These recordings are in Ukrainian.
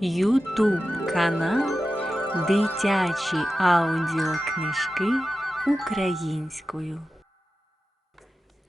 Ютуб канал Дитячі аудіокнижки українською.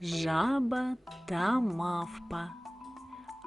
Жаба та мавпа.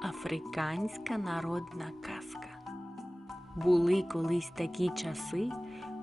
Африканська народна казка. Були колись такі часи,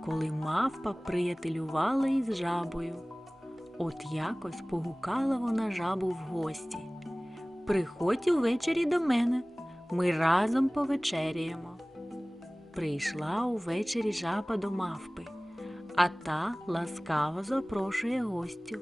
коли мавпа приятелювала із жабою. От якось погукала вона жабу в гості. Приходь увечері до мене, ми разом повечеряємо. Прийшла увечері жаба до мавпи, а та ласкаво запрошує гостю.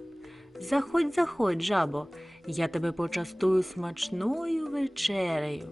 Заходь, заходь, жабо, я тебе почастую смачною вечерею.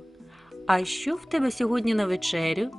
А що в тебе сьогодні на вечерю?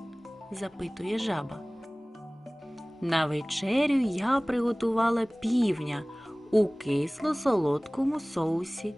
запитує жаба. На вечерю я приготувала півня у кисло-солодкому соусі.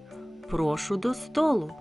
Прошу до столу.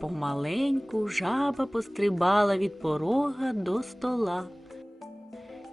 Помаленьку жаба пострибала від порога до стола.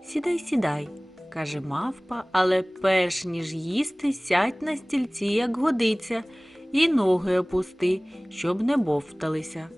Сідай, сідай, каже мавпа, але перш ніж їсти, сядь на стільці, як годиться, і ноги опусти, щоб не бовталися.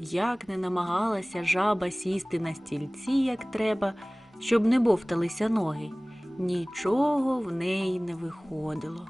Як не намагалася жаба сісти на стільці, як треба, щоб не бовталися ноги, нічого в неї не виходило.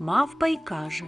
Мавпа й каже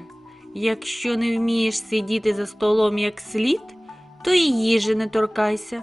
якщо не вмієш сидіти за столом як слід, то й їжі не торкайся.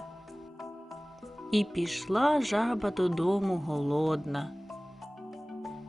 І пішла жаба додому голодна.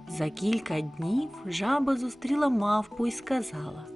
За кілька днів жаба зустріла мавпу і сказала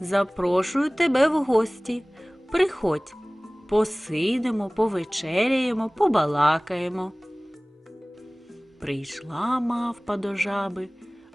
Запрошую тебе в гості. Приходь, посидимо, повечеряємо, побалакаємо. Прийшла мавпа до жаби,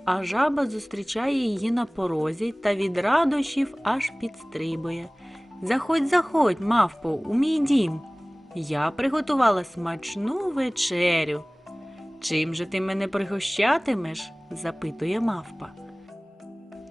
а жаба зустрічає її на порозі та від радощів аж підстрибує. Заходь, заходь, мавпо, у мій дім. Я приготувала смачну вечерю. Чим же ти мене пригощатимеш? запитує мавпа.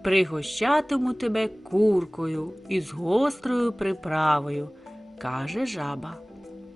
Пригощатиму тебе куркою із гострою приправою, каже жаба.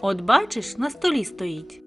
От бачиш, на столі стоїть.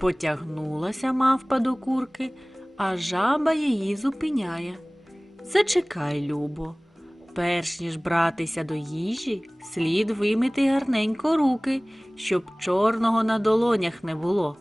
Потягнулася мавпа до курки, а жаба її зупиняє. Зачекай, Любо. Перш ніж братися до їжі, слід вимити гарненько руки, щоб чорного на долонях не було.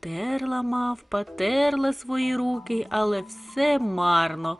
Терла мавпа, терла свої руки, але все марно.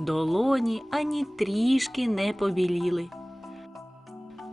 Долоні ані трішки не побіліли.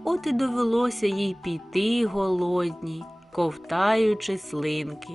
От і довелося їй піти голодній, ковтаючи слинки.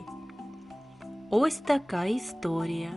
Ось така історія.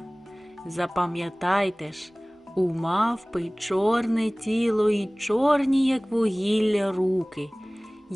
Запам'ятайте ж, у мавпи чорне тіло і чорні, як вугілля, руки.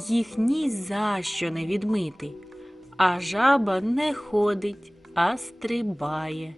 Їх ні за що не відмити. А жаба не ходить, а стрибає,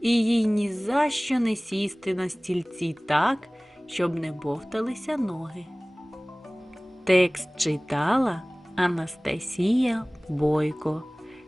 і їй ні за що не сісти на стільці так, щоб не бовталися ноги. Текст читала Анастасія Бойко.